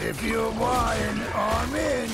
If you're whine, I'm in.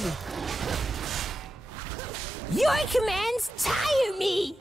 Your commands tire me!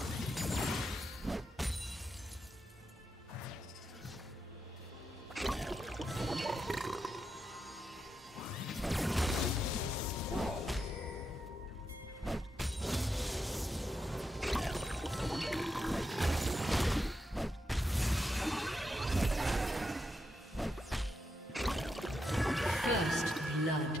Blood.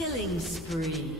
Killing spree.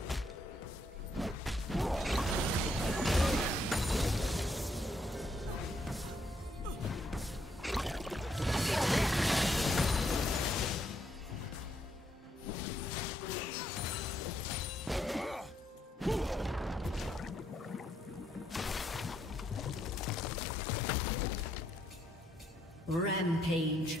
Rampage.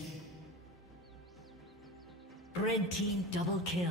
Red team double kill.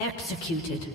Executed.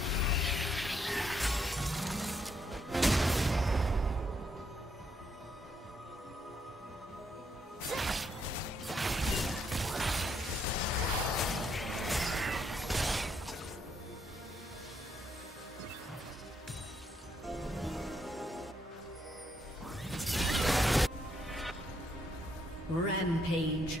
Rampage.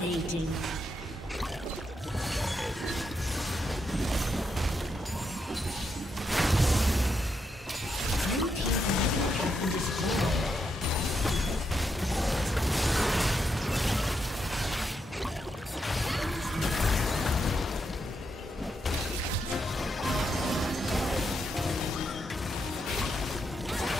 Dominating.